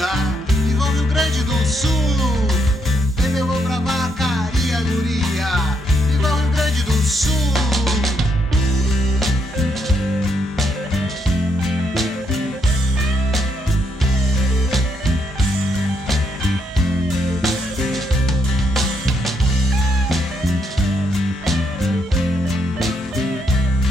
Itatiaia, envolve o Grande do Sul, vem meu pra marca.